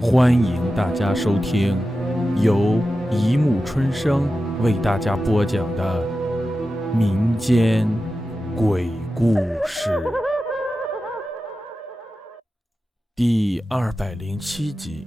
欢迎大家收听由一木春生为大家播讲的民间鬼故事第二百零七集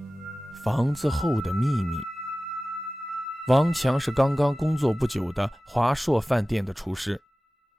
《房子后的秘密》。王强是刚刚工作不久的华硕饭店的厨师，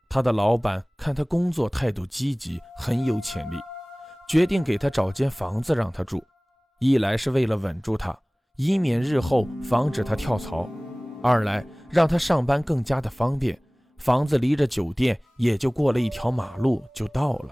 他的老板看他工作态度积极，很有潜力，决定给他找间房子让他住。一来是为了稳住他，以免日后防止他跳槽；二来让他上班更加的方便。房子离着酒店也就过了一条马路就到了。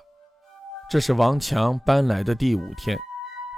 这是王强搬来的第五天，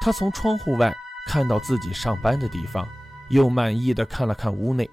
他从窗户外看到自己上班的地方，又满意的看了看屋内。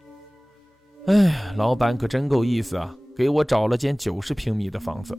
哎，老板可真够意思啊，给我找了间九十平米的房子。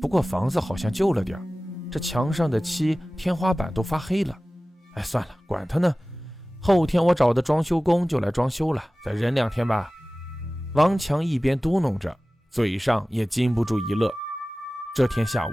不过房子好像旧了点这墙上的漆、天花板都发黑了。哎，算了，管他呢。后天我找的装修工就来装修了，再忍两天吧。王强一边嘟囔着，嘴上也禁不住一乐。这天下午，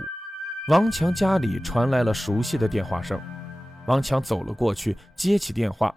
王强家里传来了熟悉的电话声。王强走了过去，接起电话，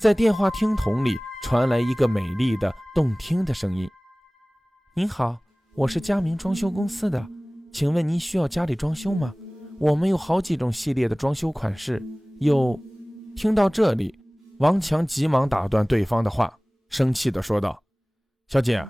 在电话听筒里传来一个美丽的、动听的声音：“您好，我是佳明装修公司的，请问您需要家里装修吗？我们有好几种系列的装修款式。”又听到这里，王强急忙打断对方的话，生气地说道：“小姐，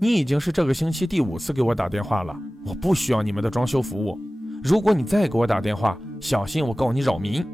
你已经是这个星期第五次给我打电话了，我不需要你们的装修服务。如果你再给我打电话，小心我告你扰民！”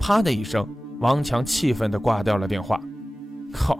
啪的一声，王强气愤地挂掉了电话。靠，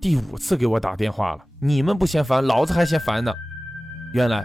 第五次给我打电话了，你们不嫌烦，老子还嫌烦呢。原来，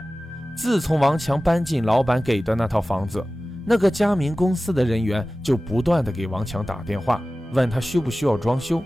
自从王强搬进老板给的那套房子。那个佳明公司的人员就不断的给王强打电话，问他需不需要装修，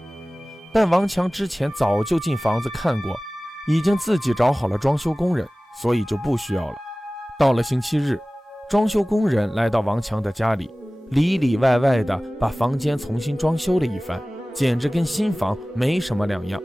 但王强之前早就进房子看过，已经自己找好了装修工人，所以就不需要了。到了星期日，装修工人来到王强的家里，里里外外的把房间重新装修了一番，简直跟新房没什么两样。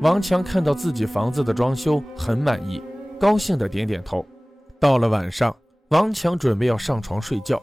王强看到自己房子的装修很满意，高兴的点点头。到了晚上。王强准备要上床睡觉，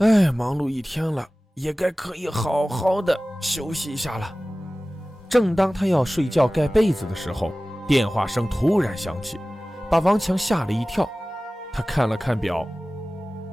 哎，忙碌一天了，也该可以好好的休息一下了。正当他要睡觉盖被子的时候，电话声突然响起，把王强吓了一跳。他看了看表，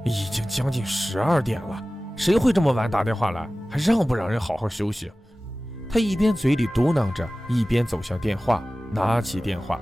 已经将近十二点了，谁会这么晚打电话来？还让不让人好好休息？他一边嘴里嘟囔着，一边走向电话，拿起电话，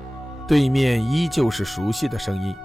对面依旧是熟悉的声音：“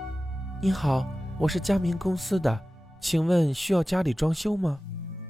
你好。”我是佳明公司的，请问需要家里装修吗？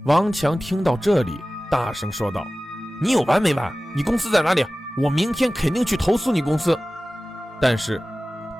王强听到这里，大声说道：“你有完没完？你公司在哪里？我明天肯定去投诉你公司。”但是，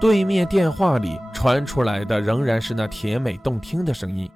对面电话里传出来的仍然是那甜美动听的声音：“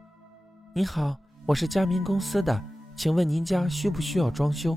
你好，我是佳明公司的，请问您家需不需要装修？”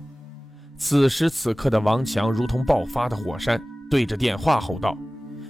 此时此刻的王强如同爆发的火山，对着电话吼道：“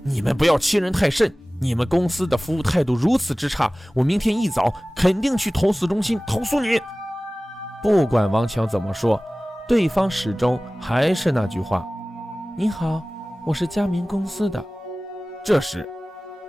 你们不要欺人太甚！”你们公司的服务态度如此之差，我明天一早肯定去投诉中心投诉你。不管王强怎么说，对方始终还是那句话：“你好，我是佳明公司的。”这时，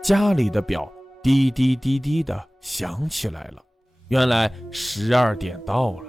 家里的表滴滴滴滴的响起来了，原来十二点到了。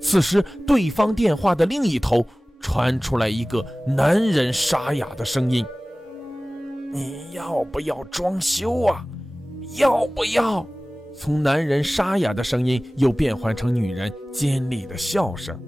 此时，对方电话的另一头传出来一个男人沙哑的声音。你要不要装修啊？要不要？从男人沙哑的声音又变换成女人尖利的笑声。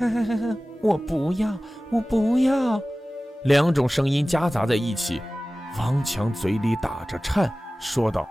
我不要，我不要。两种声音夹杂在一起，王强嘴里打着颤，说道：“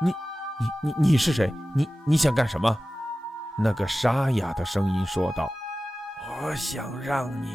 你，你，你，你是谁？你，你想干什么？”那个沙哑的声音说道：“我想让你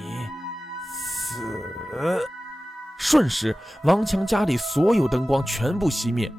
死。”瞬时，王强家里所有灯光全部熄灭，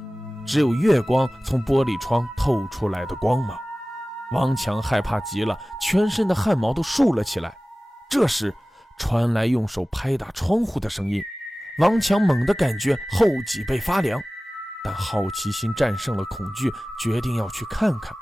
只有月光从玻璃窗透出来的光芒。王强害怕极了，全身的汗毛都竖了起来。这时，传来用手拍打窗户的声音。王强猛地感觉后脊背发凉，但好奇心战胜了恐惧，决定要去看看。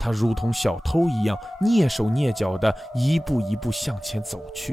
他如同小偷一样，蹑手蹑脚地一步一步向前走去，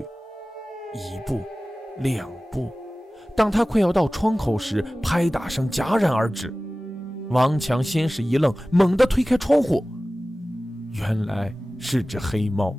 一步，两步。当他快要到窗口时，拍打声戛然而止。王强先是一愣，猛地推开窗户，原来是只黑猫。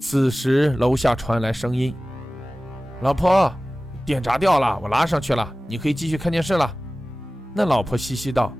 此时楼下传来声音：“老婆，电闸掉了，我拉上去了，你可以继续看电视了。”那老婆嘻嘻道：“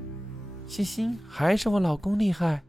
欣欣，还是我老公厉害。”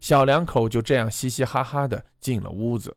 小两口就这样嘻嘻哈哈的进了屋子。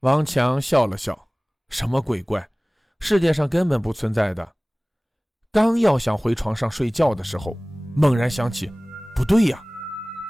王强笑了笑：“什么鬼怪，世界上根本不存在的。”刚要想回床上睡觉的时候，猛然想起，不对呀，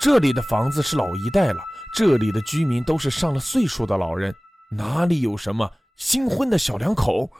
这里的房子是老一代了，这里的居民都是上了岁数的老人，哪里有什么新婚的小两口？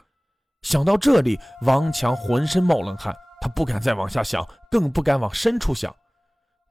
想到这里，王强浑身冒冷汗，他不敢再往下想，更不敢往深处想。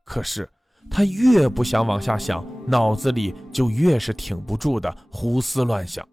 可是。他越不想往下想，脑子里就越是挺不住的胡思乱想。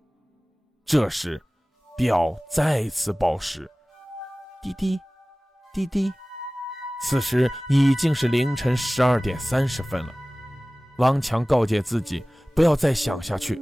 这时，表再次报时，滴滴，滴滴。此时已经是凌晨十二点三十分了。王强告诫自己不要再想下去。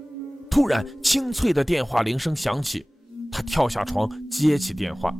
突然，清脆的电话铃声响起，他跳下床接起电话。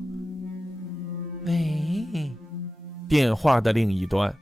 喂，电话的另一端。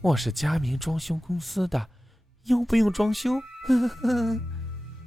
我是佳明装修公司的，用不用装修？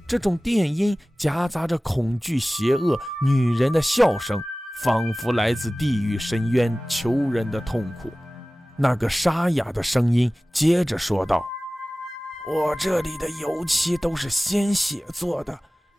这种电音夹杂着恐惧、邪恶、女人的笑声，仿佛来自地狱深渊求人的痛苦。那个沙哑的声音接着说道：“我这里的油漆都是鲜血做的，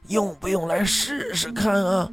用不用来试试看啊？”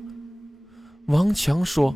王强说：“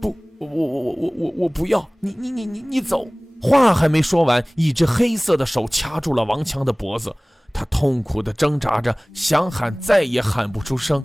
不，我我我我我我不要，你你你你你走。”话还没说完，一只黑色的手掐住了王强的脖子，他痛苦地挣扎着，想喊再也喊不出声。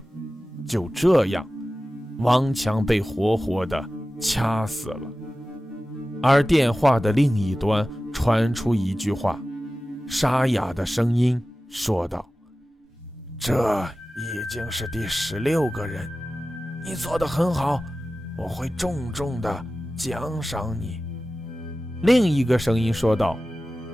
就这样，王强被活活地掐死了。而电话的另一端传出一句话，沙哑的声音说道：“这已经是第十六个人，你做得很好，我会重重地奖赏你。”另一个声音说道：“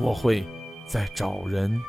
我会再找人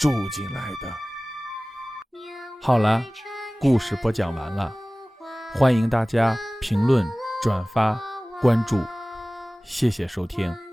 住进来的。”好了，故事播讲完了，欢迎大家评论、转发、关注，谢谢收听。